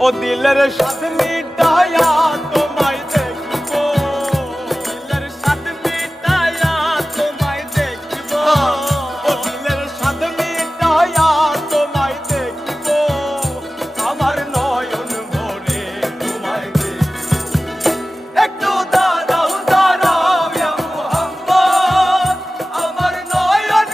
ও দিলের সাথে মিটায়া তোমায়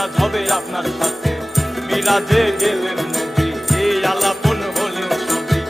মিরাজ হবে আপনার সাথে। মিলাদে গেলেন নবী এই আলাপন হলেন সবই।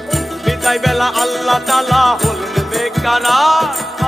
বিদায় বেলা আল্লাহ তালা হলেন বেকারা।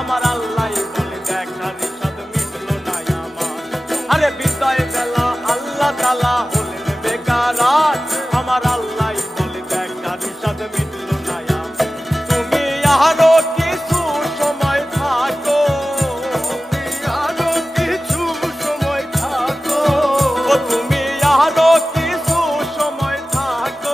আমার আল্লাহ বলে দেখার সাদ মিটল নাই আমার। আরে বিদায় বেলা আল্লাহ তালা হলেন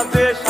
এরই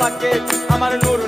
পাকে আমার নুর